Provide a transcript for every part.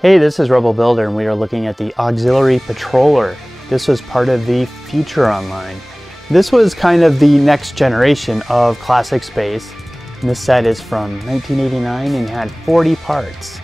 Hey, this is Rebel Builder and we are looking at the Auxiliary Patroller. This was part of the Futuron line. This was kind of the next generation of Classic Space. And this set is from 1989 and had 40 parts.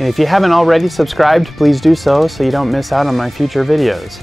And if you haven't already subscribed, please do so so you don't miss out on my future videos.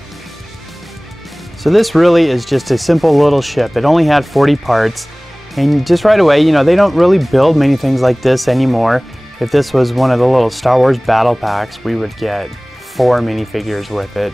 So this really is just a simple little ship. It only had 40 parts and just right away, you know, they don't really build many things like this anymore. If this was one of the little Star Wars battle packs, we would get four minifigures with it.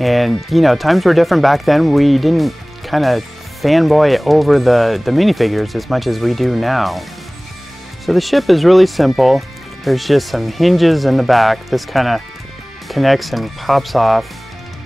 And you know, times were different back then. We didn't kind of fanboy over the, the minifigures as much as we do now. So the ship is really simple. There's just some hinges in the back. This kind of connects and pops off.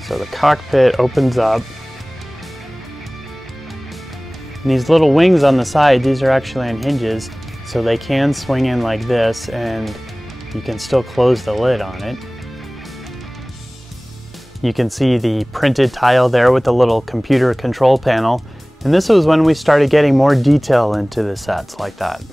So the cockpit opens up. And these little wings on the side, these are actually on hinges. So they can swing in like this and you can still close the lid on it. You can see the printed tile there with the little computer control panel. And this was when we started getting more detail into the sets like that.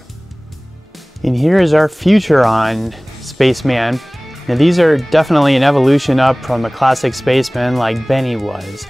And here is our Futuron Spaceman. Now these are definitely an evolution up from the classic Spaceman like Benny was.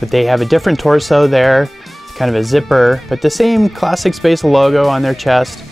But they have a different torso there, kind of a zipper, but the same classic space logo on their chest.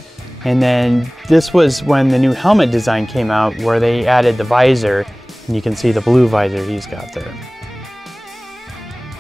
And then this was when the new helmet design came out where they added the visor and you can see the blue visor he's got there.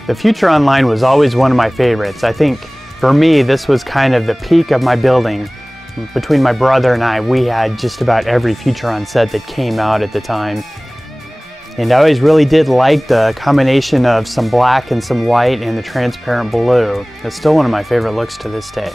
The Futuron line was always one of my favorites. I think for me this was kind of the peak of my building. Between my brother and I, we had just about every Futuron set that came out at the time. And I always really did like the combination of some black and some white and the transparent blue. It's still one of my favorite looks to this day.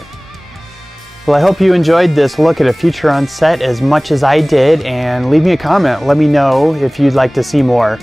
Well, I hope you enjoyed this look at a Futuron set as much as I did, and leave me a comment. Let me know if you'd like to see more.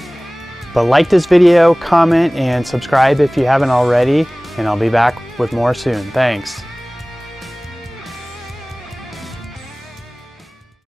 But like this video, comment, and subscribe if you haven't already, and I'll be back with more soon. Thanks.